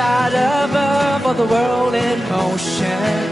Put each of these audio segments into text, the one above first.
God above, all the world in motion.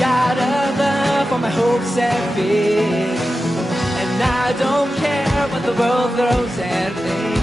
God above, all my hopes and fears. And I don't care what the world throws at me.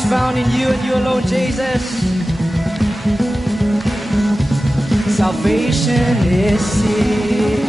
is found in you and you alone, Jesus. Salvation is here.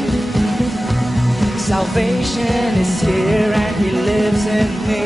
Salvation is here and He lives in me.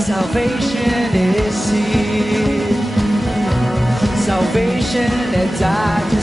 Salvation is here. Salvation that died.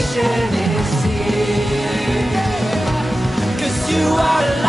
salvation is here. Cause you are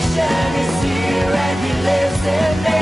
salvation is here and he lives in me.